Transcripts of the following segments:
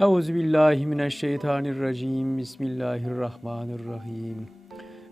Euzu billahi mineşşeytanirracim. Bismillahirrahmanirrahim.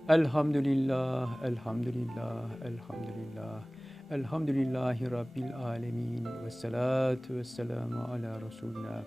Elhamdülillah, elhamdülillah, elhamdülillah. Elhamdülillahi Rabbil alemin. Ve salatu ve selamu ala Resulina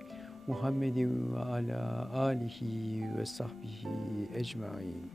Muhammedin ve ala alihi ve sahbihi ecmain.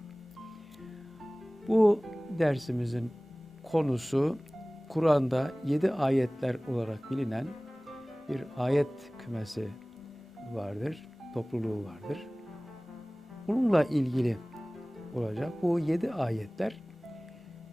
Bu dersimizin konusu Kur'an'da yedi ayetler olarak bilinen bir ayet kümesi vardır, topluluğu vardır. Bununla ilgili olacak. Bu yedi ayetler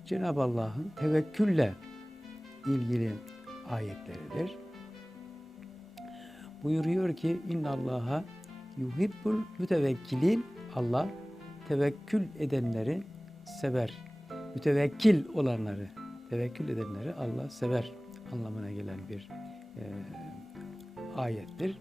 Cenab-ı Allah'ın tevekkülle ilgili ayetleridir. Buyuruyor ki inna Allaha yuhibbul mütevekkilin Allah tevekkül edenleri sever. Mütevekkil olanları, tevekkül edenleri Allah sever anlamına gelen bir e, ayettir.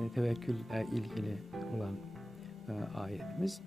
E, tevekkülle ilgili olan e, ayetimiz.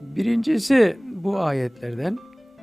Birincisi bu ayetlerden,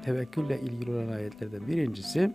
tevekkülle ilgili olan ayetlerden birincisi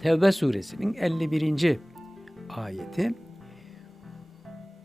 Tevbe suresinin 51. ayeti.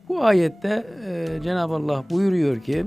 Bu ayette e, Cenab-ı Allah buyuruyor ki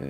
e,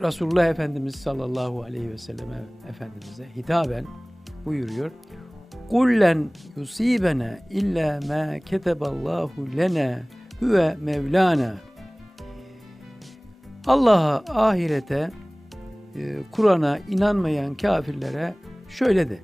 Resulullah Efendimiz sallallahu aleyhi ve selleme Efendimiz'e hitaben buyuruyor. Kullen yusibene illa ma keteballahu lena huve mevlana. Allah'a, ahirete, e, Kur'an'a inanmayan kafirlere şöyle de.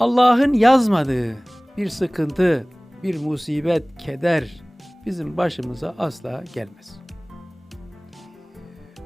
Allah'ın yazmadığı bir sıkıntı, bir musibet, keder bizim başımıza asla gelmez.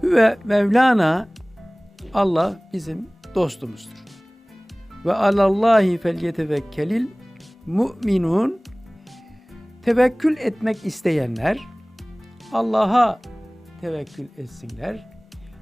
Ve Mevlana Allah bizim dostumuzdur. Ve alallahi fel yetevekkelil mu'minun tevekkül etmek isteyenler Allah'a tevekkül etsinler.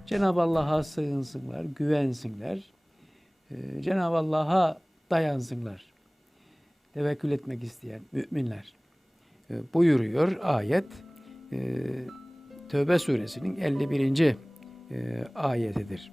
Cenab-ı Allah'a sığınsınlar, güvensinler. Ee, Cenab-ı Allah'a dayansınlar. Tevekkül etmek isteyen müminler. Ee, buyuruyor ayet. Ee, Tövbe suresinin 51. E, ayetidir.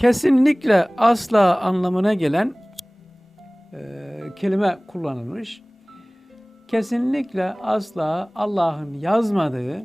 Kesinlikle asla anlamına gelen e, kelime kullanılmış. Kesinlikle asla Allah'ın yazmadığı,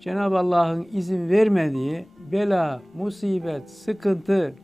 Cenab-ı Allah'ın izin vermediği bela, musibet, sıkıntı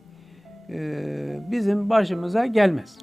e, bizim başımıza gelmez.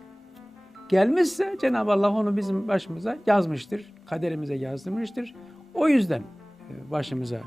Gelmişse Cenab-ı Allah onu bizim başımıza yazmıştır, kaderimize yazdırmıştır. O yüzden e, başımıza e,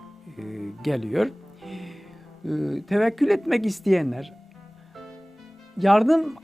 geliyor. E, tevekkül etmek isteyenler, yardım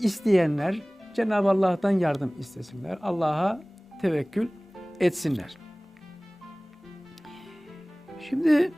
isteyenler Cenab-ı Allah'tan yardım istesinler. Allah'a tevekkül etsinler. Şimdi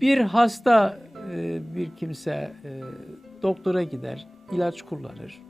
bir hasta e, bir kimse e, doktora gider, ilaç kullanır.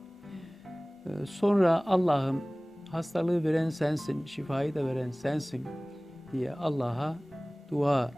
Sonra Allah'ım hastalığı veren sensin, şifayı da veren sensin diye Allah'a dua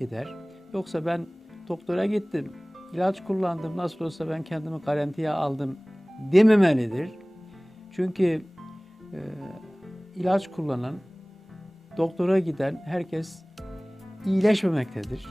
eder. Yoksa ben doktora gittim, ilaç kullandım, nasıl olsa ben kendimi garantiye aldım dememelidir. Çünkü e, ilaç kullanan, doktora giden herkes iyileşmemektedir.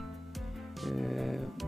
E,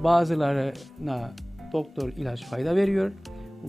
bazılarına doktor ilaç fayda veriyor,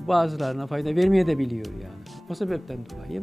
bazılarına fayda vermeye de biliyor yani. O sebepten dolayı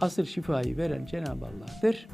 asıl şifayı veren Cenab-ı Allah'tır.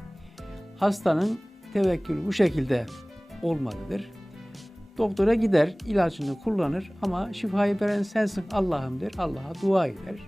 Hastanın tevekkülü bu şekilde olmalıdır. Doktora gider, ilacını kullanır ama şifayı veren sensin Allah'ım der. Allah'a dua eder.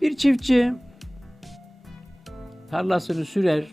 Bir çiftçi tarlasını sürer,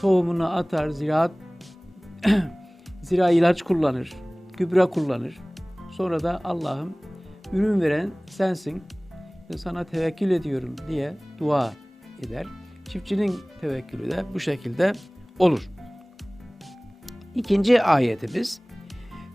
tohumunu atar, ziraat zira ilaç kullanır, gübre kullanır. Sonra da Allah'ım ürün veren sensin ve sana tevekkül ediyorum diye dua eder. Çiftçinin tevekkülü de bu şekilde olur. İkinci ayetimiz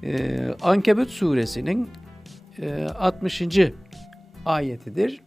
e, Ankebut suresinin e, 60. ayetidir.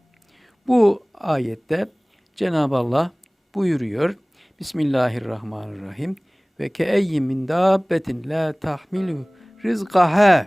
Bu ayette Cenab-ı Allah buyuruyor. Bismillahirrahmanirrahim. Ve keeyyin min dabbetin la tahmilu rizqaha.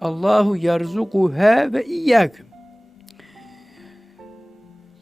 Allahu yerzukuha ve iyyaküm.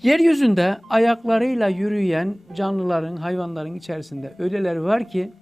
Yeryüzünde ayaklarıyla yürüyen canlıların, hayvanların içerisinde öyleleri var ki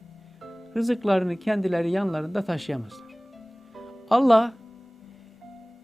rızıklarını kendileri yanlarında taşıyamazlar. Allah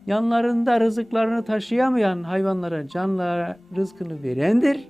yanlarında rızıklarını taşıyamayan hayvanlara, canlılara rızkını verendir.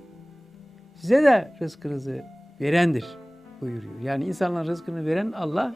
Size de rızkınızı verendir buyuruyor. Yani insanların rızkını veren Allah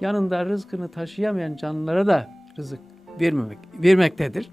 yanında rızkını taşıyamayan canlılara da rızık vermemek, vermektedir.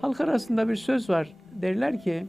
Halk arasında bir söz var. Derler ki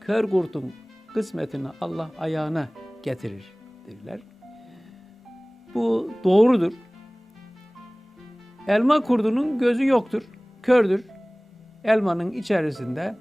kör kurtun kısmetini Allah ayağına getirir derler. Bu doğrudur. Elma kurdunun gözü yoktur, kördür. Elmanın içerisinde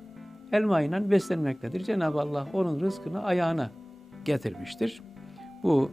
elmayla beslenmektedir. Cenab-ı Allah onun rızkını ayağına getirmiştir. Bu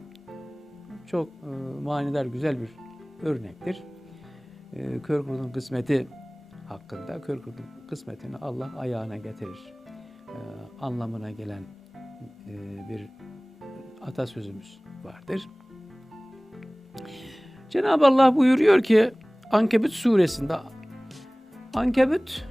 çok e, manidar, güzel bir örnektir. E, kör kurdun kısmeti hakkında, kör kurdun kısmetini Allah ayağına getirir e, anlamına gelen e, bir atasözümüz vardır. Cenab-ı Allah buyuruyor ki Ankebut suresinde Ankebut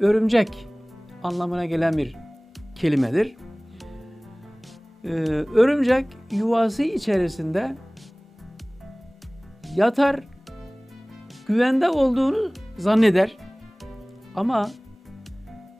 örümcek anlamına gelen bir kelimedir. Ee, örümcek yuvası içerisinde yatar, güvende olduğunu zanneder. Ama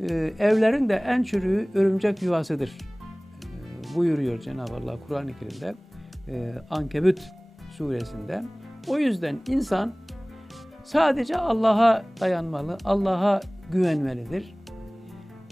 e, evlerin de en çürüğü örümcek yuvasıdır buyuruyor Cenab-ı Allah Kur'an-ı Kerim'de e, Ankebut suresinde. O yüzden insan sadece Allah'a dayanmalı, Allah'a güvenmelidir.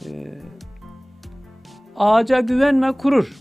E, ağaca güvenme kurur.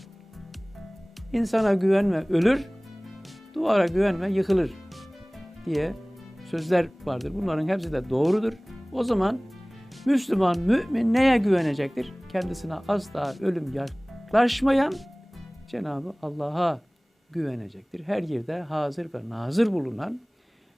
İnsana güvenme ölür, duvara güvenme yıkılır diye sözler vardır. Bunların hepsi de doğrudur. O zaman Müslüman, mümin neye güvenecektir? Kendisine asla ölüm yaklaşmayan Cenab-ı Allah'a güvenecektir. Her yerde hazır ve nazır bulunan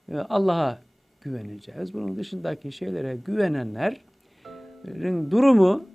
e, Allah'a güveneceğiz. Bunun dışındaki şeylere güvenenlerin durumu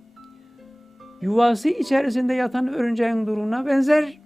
yuvası içerisinde yatan örümceğin durumuna benzer.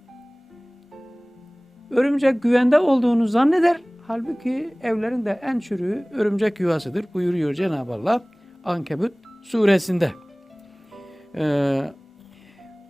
Örümcek güvende olduğunu zanneder. Halbuki evlerin de en çürüğü örümcek yuvasıdır buyuruyor Cenab-ı Allah Ankebut suresinde. Ee,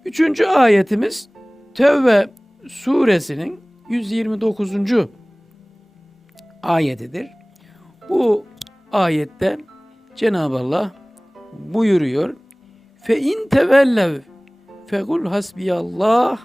üçüncü ayetimiz Tevbe suresinin 129. ayetidir. Bu ayette Cenab-ı Allah buyuruyor. Fe in tevellev fekul hasbiyallah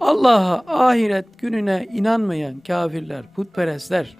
Allah'a ahiret gününe inanmayan kafirler, putperestler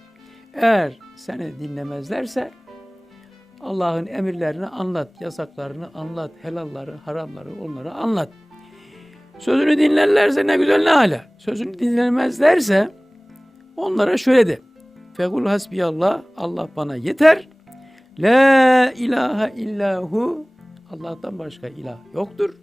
eğer seni dinlemezlerse Allah'ın emirlerini anlat, yasaklarını anlat, helalları, haramları onlara anlat. Sözünü dinlerlerse ne güzel ne hala. Sözünü dinlemezlerse onlara şöyle de. Fekul hasbiyallah, Allah bana yeter. La ilahe illahu, Allah'tan başka ilah yoktur.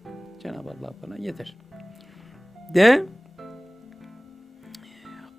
Cenab-ı Allah bana yeter. De,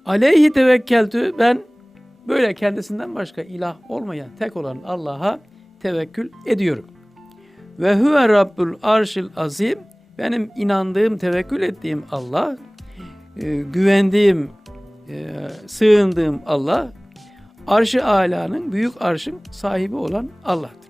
aleyhi tevekkeltü, ben böyle kendisinden başka ilah olmayan tek olan Allah'a tevekkül ediyorum. Ve huve rabbul arşil azim, benim inandığım, tevekkül ettiğim Allah, e, güvendiğim, e, sığındığım Allah, arşı alanın, büyük arşın sahibi olan Allah'tır.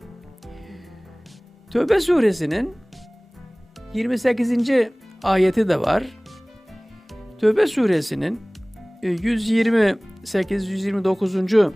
Tövbe suresinin 28. ayeti de var. Tövbe suresinin 128-129.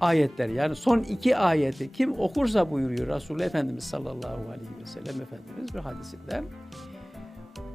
ayetler yani son iki ayeti kim okursa buyuruyor Resulullah Efendimiz sallallahu aleyhi ve sellem Efendimiz bir hadisinde.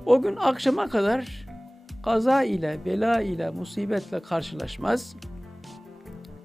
O gün akşama kadar kaza ile, bela ile, musibetle karşılaşmaz.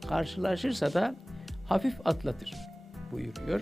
Karşılaşırsa da hafif atlatır buyuruyor.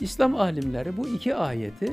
İslam alimleri bu iki ayeti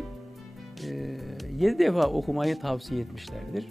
e, yedi defa okumayı tavsiye etmişlerdir.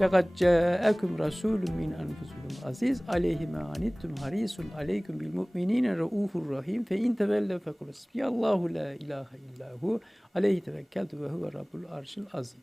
لَقَدْ جَاءَكُمْ رَسُولٌ مِنْ أَنْفُسِكُمْ عَزِيزٌ عَلَيْهِ مَا عَنِتُّمْ حَرِيصٌ عَلَيْكُمْ بِالْمُؤْمِنِينَ رَؤُوفٌ رَحِيمٌ فَاِنْ تَوَلَّوْا فَقُلْ حَسْبِيَ اللّٰهُ لَا اِلَٰهَ اِلَّا هُوَ عَلَيْهِ تَوَكَّلْتُ وَهُوَ رَبُّ الْعَرْشِ الْعَظِيمِ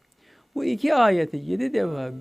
Bu iki ayeti yedi defa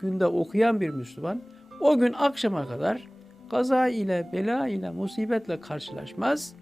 günde okuyan bir Müslüman o gün akşama kadar kaza ile, bela ile, musibetle karşılaşmaz.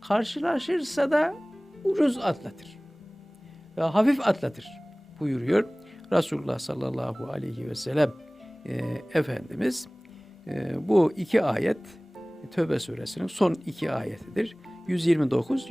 Karşılaşırsa da ucuz atlatır. Ve hafif atlatır buyuruyor. Resulullah sallallahu aleyhi ve sellem e, Efendimiz e, bu iki ayet Tövbe suresinin son iki ayetidir. 129,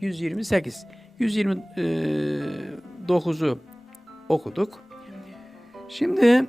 128. 129'u okuduk. Şimdi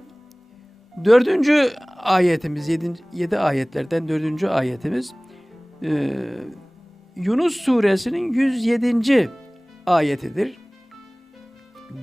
Dördüncü ayetimiz, yedi, yedi ayetlerden dördüncü ayetimiz e, Yunus suresinin 107. ayetidir.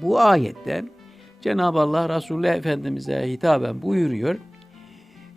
Bu ayette Cenab-ı Allah Resulü Efendimiz'e hitaben buyuruyor.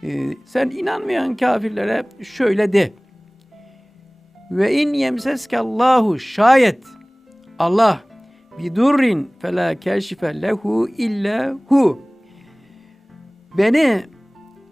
E, sen inanmayan kafirlere şöyle de. Ve in yemseske Allahu şayet Allah bidurrin fela keşife lehu illa hu. Beni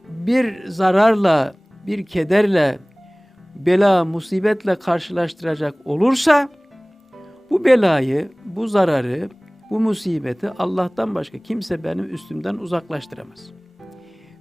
bir zararla, bir kederle, bela, musibetle karşılaştıracak olursa bu belayı, bu zararı, bu musibeti Allah'tan başka kimse benim üstümden uzaklaştıramaz.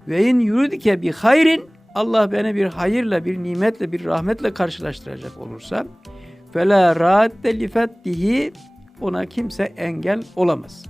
Ve in yuridike bi hayrin Allah beni bir hayırla, bir nimetle, bir rahmetle karşılaştıracak olursa fela radde li fethihi ona kimse engel olamaz.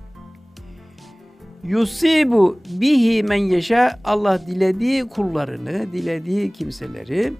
Yusibu bihi men yeşa Allah dilediği kullarını, dilediği kimseleri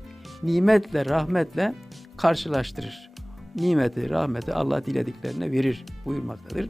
nimetle, rahmetle karşılaştırır. Nimeti, rahmeti Allah dilediklerine verir buyurmaktadır.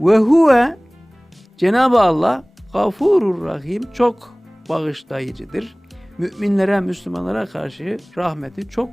Ve huve Cenab-ı Allah gafurur rahim çok bağışlayıcıdır. Müminlere, Müslümanlara karşı rahmeti çok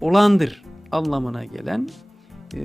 olandır anlamına gelen e,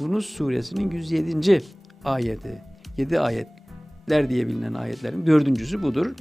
Yunus suresinin 107. ayeti. 7 ayetler diye bilinen ayetlerin dördüncüsü budur.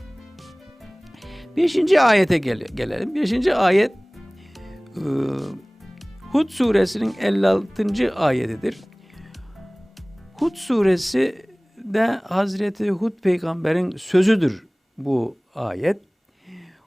Beşinci ayete gele, gelelim. Beşinci ayet e, Hud suresinin 56. ayetidir. Hud suresi de Hazreti Hud peygamberin sözüdür bu ayet.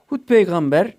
Hud peygamber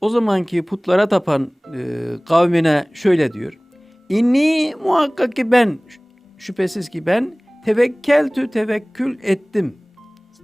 o zamanki putlara tapan e, kavmine şöyle diyor. İnni muhakkak ki ben şüphesiz ki ben tevekkeltü tevekkül ettim.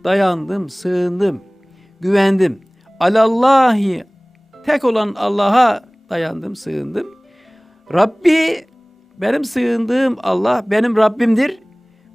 Dayandım, sığındım, güvendim. Alallahi tek olan Allah'a dayandım, sığındım. Rabbi benim sığındığım Allah benim Rabbimdir.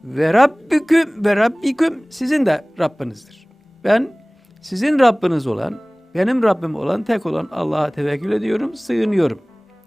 Ve Rabbüküm ve Rabbiküm sizin de Rabbinizdir. Ben sizin Rabbiniz olan, benim Rabbim olan, tek olan Allah'a tevekkül ediyorum, sığınıyorum,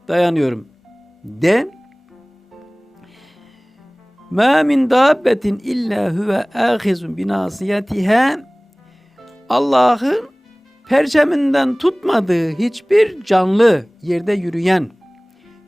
dayanıyorum de Ma min dabbetin illa huve ahizun binasiyetiha Allah'ın perçeminden tutmadığı hiçbir canlı yerde yürüyen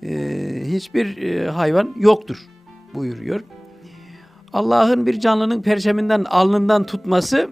e, hiçbir e, hayvan yoktur buyuruyor. Allah'ın bir canlının perçeminden alnından tutması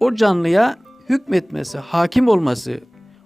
o canlıya hükmetmesi, hakim olması,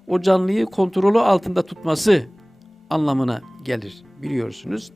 o canlıyı kontrolü altında tutması anlamına gelir biliyorsunuz.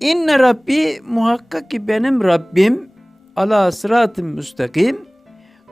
İnne Rabbi muhakkak ki benim Rabbim ala sıratın müstakim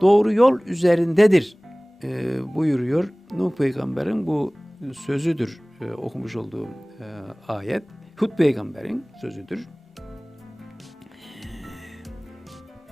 doğru yol üzerindedir e, buyuruyor. Nuh peygamberin bu sözüdür e, okumuş olduğum e, ayet. Hud peygamberin sözüdür.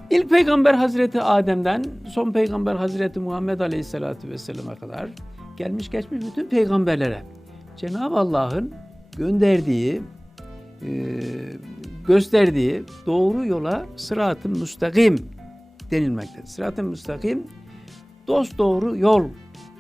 İlk peygamber Hazreti Adem'den son peygamber Hazreti Muhammed Aleyhisselatü Vesselam'a kadar gelmiş geçmiş bütün peygamberlere Cenab-ı Allah'ın gönderdiği, e, gösterdiği doğru yola sırat-ı müstakim denilmektedir. Sırat-ı müstakim dost doğru yol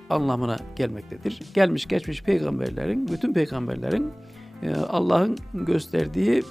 anlamına gelmektedir. Gelmiş geçmiş peygamberlerin, bütün peygamberlerin e, Allah'ın gösterdiği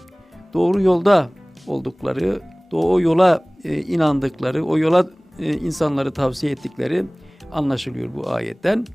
doğru yolda oldukları, o yola e, inandıkları, o yola insanları tavsiye ettikleri anlaşılıyor bu ayetten.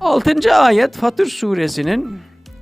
Altıncı ayet Fatır suresinin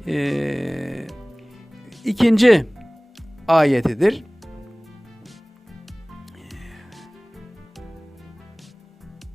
e, ikinci ayetidir.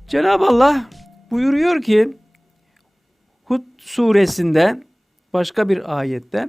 Cenab-ı Allah buyuruyor ki Hud suresinde başka bir ayette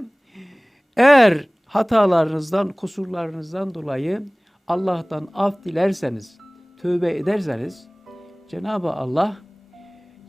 eğer hatalarınızdan, kusurlarınızdan dolayı Allah'tan af dilerseniz, tövbe ederseniz Cenab-ı Allah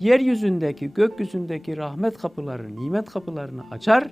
yeryüzündeki, gökyüzündeki rahmet kapıları, nimet kapılarını açar.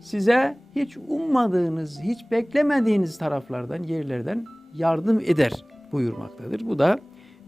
Size hiç ummadığınız, hiç beklemediğiniz taraflardan, yerlerden yardım eder buyurmaktadır. Bu da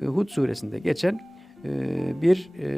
Hud suresinde geçen e, bir e,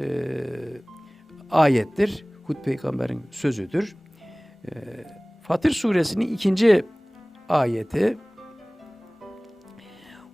ayettir. Hud peygamberin sözüdür. Fatır suresinin ikinci ayeti.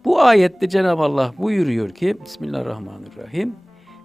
Bu ayette Cenab-ı Allah buyuruyor ki Bismillahirrahmanirrahim.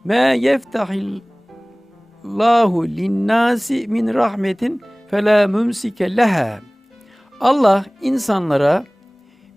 Ma yeftahillahu linnasi min rahmetin fela mumsike leha. Allah insanlara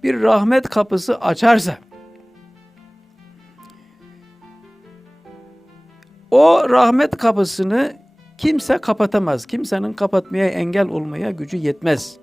bir rahmet kapısı açarsa o rahmet kapısını kimse kapatamaz. Kimsenin kapatmaya engel olmaya gücü yetmez.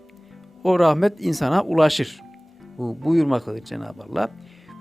O rahmet insana ulaşır. Bu buyurmaktadır Cenab-ı Allah.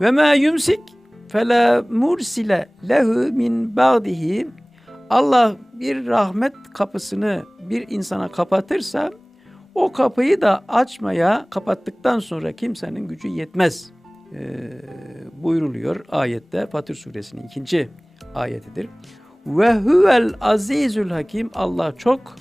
Ve ma yumsik fela mursile lehu min ba'dihi Allah bir rahmet kapısını bir insana kapatırsa o kapıyı da açmaya kapattıktan sonra kimsenin gücü yetmez ee, buyruluyor ayette Fatır suresinin ikinci ayetidir. Ve huvel azizül hakim Allah çok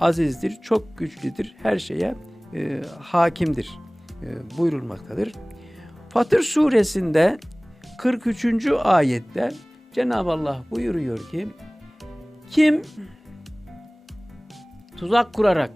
azizdir, çok güçlüdür, her şeye e, hakimdir e, buyurulmaktadır. Fatır suresinde 43. ayette Cenab-ı Allah buyuruyor ki kim tuzak kurarak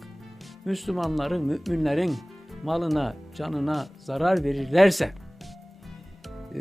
Müslümanların, müminlerin malına, canına zarar verirlerse e,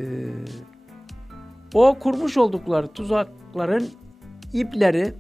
o kurmuş oldukları tuzakların ipleri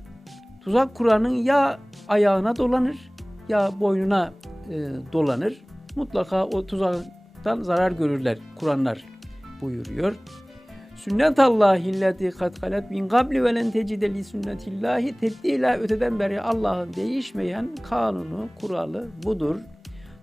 tuzak kuranın ya ayağına dolanır ya boynuna e, dolanır. Mutlaka o tuzaktan zarar görürler kuranlar buyuruyor. Sünnet Allahi leti kad halet min qabli ve len tecide li sünnetillahi tebdila öteden beri Allah'ın değişmeyen kanunu, kuralı budur.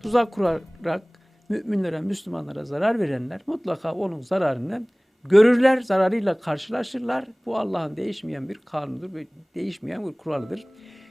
Tuzak kurarak müminlere, Müslümanlara zarar verenler mutlaka onun zararını görürler, zararıyla karşılaşırlar. Bu Allah'ın değişmeyen bir kanunudur, değişmeyen bir kuralıdır.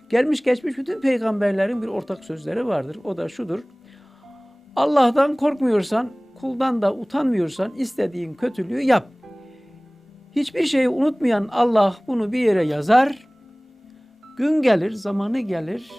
Gelmiş geçmiş bütün peygamberlerin bir ortak sözleri vardır. O da şudur. Allah'tan korkmuyorsan, kuldan da utanmıyorsan istediğin kötülüğü yap. Hiçbir şeyi unutmayan Allah bunu bir yere yazar. Gün gelir, zamanı gelir.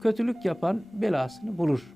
Kötülük yapan belasını bulur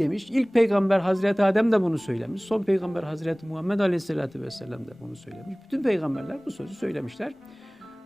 demiş. İlk peygamber Hazreti Adem de bunu söylemiş. Son peygamber Hazreti Muhammed Aleyhisselatü Vesselam da bunu söylemiş. Bütün peygamberler bu sözü söylemişler.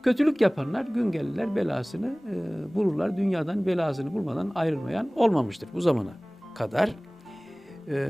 Kötülük yapanlar gün gelirler belasını e, bulurlar. Dünyadan belasını bulmadan ayrılmayan olmamıştır bu zamana kadar. E,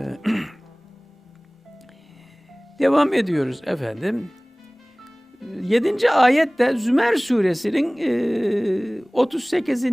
devam ediyoruz efendim. 7. ayet de Zümer suresinin e, 38.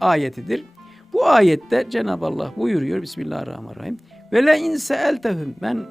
ayetidir. Bu ayette Cenab-ı Allah buyuruyor Bismillahirrahmanirrahim. Ve le in seeltehum men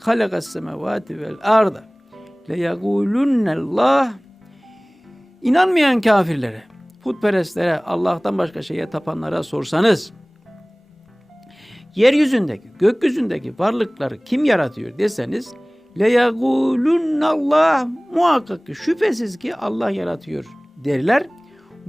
halakas semavati vel arda le yegulunnallah İnanmayan kafirlere, putperestlere, Allah'tan başka şeye tapanlara sorsanız yeryüzündeki, gökyüzündeki varlıkları kim yaratıyor deseniz leyegulunnallah muhakkak ki şüphesiz ki Allah yaratıyor derler.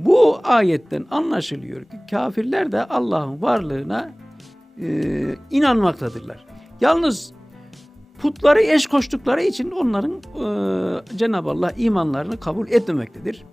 Bu ayetten anlaşılıyor ki kafirler de Allah'ın varlığına e, inanmaktadırlar. Yalnız putları eş koştukları için onların e, Cenab-ı Allah imanlarını kabul etmemektedir.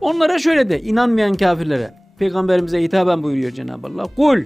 Onlara şöyle de inanmayan kafirlere Peygamberimize hitaben buyuruyor Cenab-ı Allah. Kul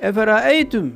eferaeytum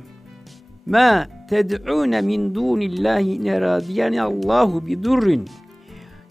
ma ted'un min dunillahi neradiyani Allahu bi durrin.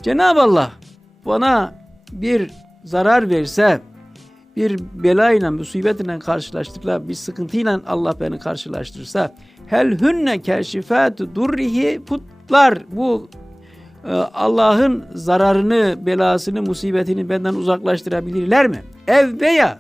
Cenab-ı Allah bana bir zarar verse, bir belayla, musibetle karşılaştırırsa, bir sıkıntıyla Allah beni karşılaştırırsa, hel hünne keşifatu durrihi putlar. Bu e, Allah'ın zararını, belasını, musibetini benden uzaklaştırabilirler mi? Ev veya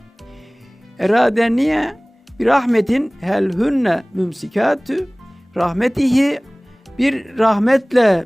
eradeniye bir rahmetin hel hünne mümsikatü rahmetihi. Bir rahmetle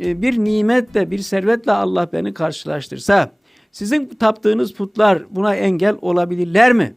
e, bir nimetle bir servetle Allah beni karşılaştırsa sizin taptığınız putlar buna engel olabilirler mi?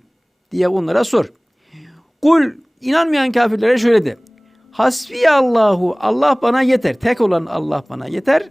diye onlara sor. Kul inanmayan kafirlere şöyle de. Hasbi Allahu Allah bana yeter. Tek olan Allah bana yeter.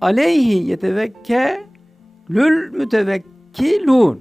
Aleyhi yetevekkelül mütevekkilun.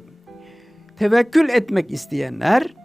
Tevekkül etmek isteyenler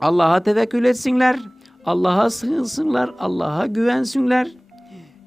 Allah'a tevekkül etsinler. Allah'a sığınsınlar. Allah'a güvensinler.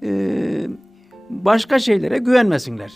Ee, başka şeylere güvenmesinler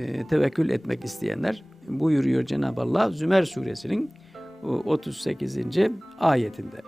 e, tevekkül etmek isteyenler buyuruyor Cenab-ı Allah Zümer suresinin 38. ayetinde.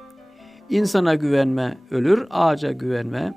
İnsana güvenme ölür, ağaca güvenme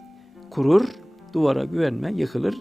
kurur, duvara güvenme yıkılır.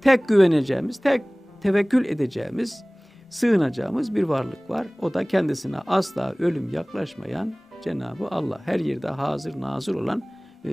Tek güveneceğimiz, tek tevekkül edeceğimiz, sığınacağımız bir varlık var. O da kendisine asla ölüm yaklaşmayan Cenabı Allah. Her yerde hazır nazır olan e,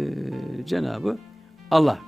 Cenabı Allah.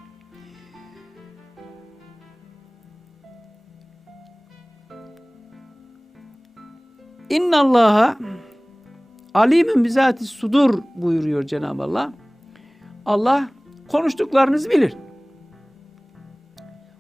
İnna Allaha alimin bizati sudur buyuruyor Cenab-ı Allah. Allah konuştuklarınızı bilir.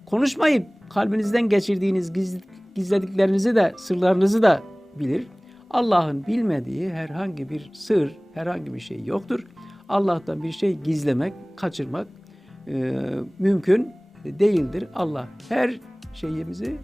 Konuşmayıp kalbinizden geçirdiğiniz giz- gizlediklerinizi de sırlarınızı da bilir. Allah'ın bilmediği herhangi bir sır, herhangi bir şey yoktur. Allah'tan bir şey gizlemek, kaçırmak e, mümkün değildir. Allah her şeyimizi,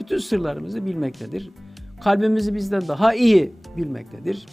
bütün sırlarımızı bilmektedir. Kalbimizi bizden daha iyi bilmektedir.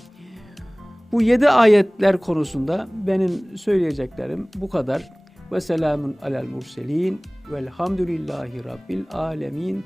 Bu yedi ayetler konusunda benim söyleyeceklerim bu kadar. Ve selamun alel murselin velhamdülillahi rabbil alemin.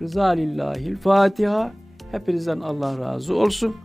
Rıza lillahil Fatiha. Hepinizden Allah razı olsun.